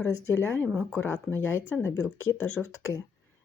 Розділяємо акуратно яйця на білки та жовтки.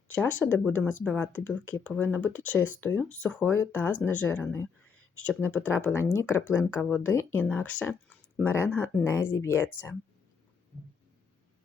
Чаша, де будемо збивати білки, повинна бути чистою, сухою та знежиреною, щоб не потрапила ні краплинка води, інакше меренга не зіб'ється.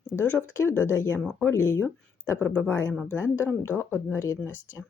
До жовтків додаємо олію та пробиваємо блендером до однорідності.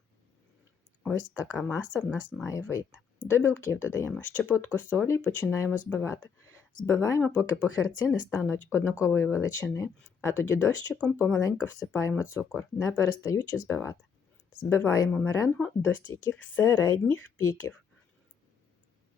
Ось така маса в нас має вийти. До білків додаємо щепотку солі і починаємо збивати. Збиваємо, поки похерці не стануть однакової величини, а тоді дощиком помаленько всипаємо цукор, не перестаючи збивати. Збиваємо меренгу до стійких середніх піків.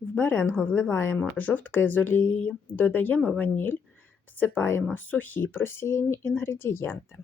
В меренгу вливаємо жовтки з олією, додаємо ваніль, всипаємо сухі просіяні інгредієнти.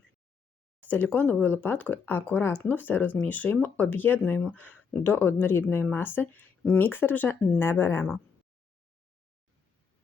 Силіконовою лопаткою акуратно все розмішуємо, об'єднуємо до однорідної маси, міксер вже не беремо.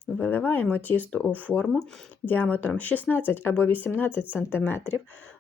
Виливаємо тісто у форму діаметром 16 або 18 см,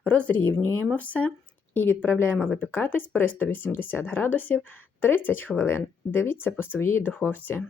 розрівнюємо все і відправляємо випікатись при 180 градусів 30 хвилин. Дивіться по своїй духовці.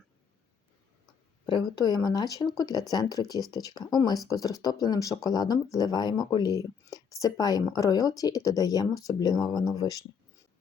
Приготуємо начинку для центру тістечка. У миску з розтопленим шоколадом вливаємо олію, всипаємо роялті і додаємо сублімовану вишню.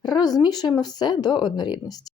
Розмішуємо все до однорідності.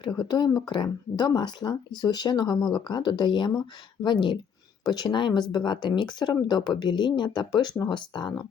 Приготуємо крем. До масла і згущеного молока додаємо ваніль. Починаємо збивати міксером до побіління та пишного стану.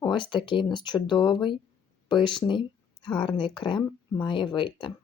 Ось такий в нас чудовий, пишний, гарний крем має вийти.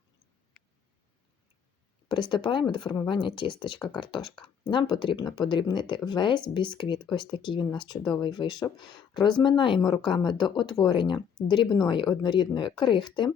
Приступаємо до формування тістечка картошка. Нам потрібно подрібнити весь бісквіт, ось такий він у нас чудовий вийшов. Розминаємо руками до утворення дрібної однорідної крихти.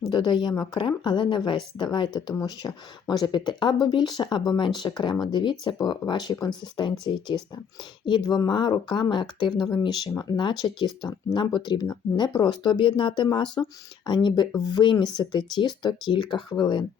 Додаємо крем, але не весь. Давайте, тому що може піти або більше, або менше крему. Дивіться по вашій консистенції тіста. І двома руками активно вимішуємо, наче тісто. Нам потрібно не просто об'єднати масу, а ніби вимісити тісто кілька хвилин.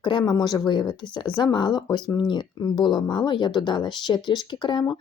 Крема може виявитися замало, ось мені було мало, я додала ще трішки крему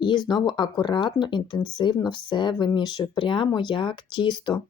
і знову акуратно, інтенсивно все вимішую, прямо як тісто.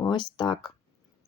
Ось так.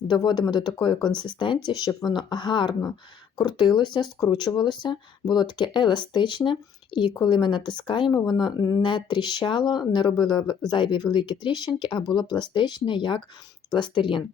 Доводимо до такої консистенції, щоб воно гарно крутилося, скручувалося, було таке еластичне, і коли ми натискаємо, воно не тріщало, не робило зайві великі тріщинки, а було пластичне, як пластилін.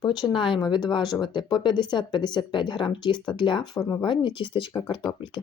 Починаємо відважувати по 50-55 грам тіста для формування тістечка картопельки.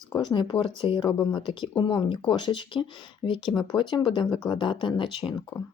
З кожної порції робимо такі умовні кошечки, в які ми потім будемо викладати начинку.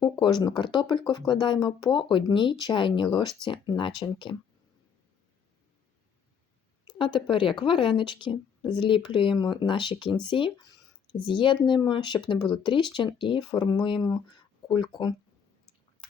У кожну картопельку вкладаємо по одній чайній ложці начинки. А тепер, як варенички, зліплюємо наші кінці, з'єднуємо, щоб не було тріщин, і формуємо кульку.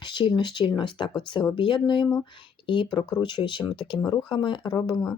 Щільно-щільно ось так оце об'єднуємо і прокручуючими такими рухами робимо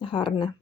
гарне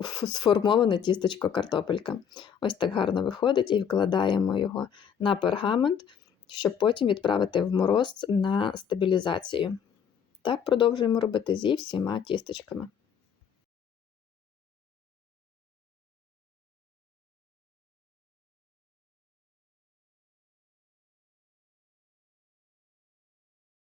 сформоване тістечко картопелька. Ось так гарно виходить і вкладаємо його на пергамент, щоб потім відправити в мороз на стабілізацію. Так продовжуємо робити зі всіма тістечками.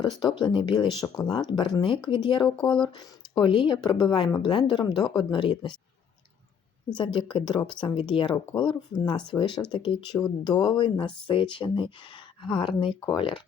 Розтоплений білий шоколад, барвник від Yellow Color, олія пробиваємо блендером до однорідності. Завдяки дропсам від Yellow Color в нас вийшов такий чудовий, насичений, гарний колір.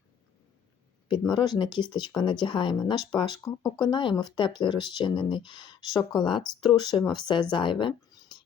Підморожене тістечко надягаємо на шпажку, окунаємо в теплий розчинений шоколад, струшуємо все зайве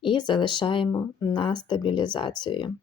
і залишаємо на стабілізацію.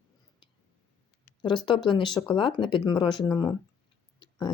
Розтоплений шоколад на підмороженому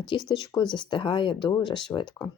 тістечко застигає дуже швидко.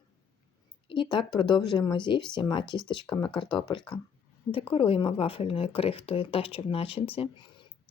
І так продовжуємо зі всіма тістечками картопелька. Декоруємо вафельною крихтою те, що в начинці.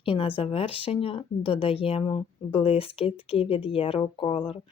І на завершення додаємо блискітки від Yellow Color.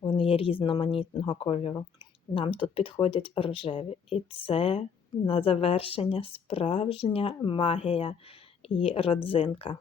Вони є різноманітного кольору. Нам тут підходять рожеві. І це на завершення справжня магія і родзинка.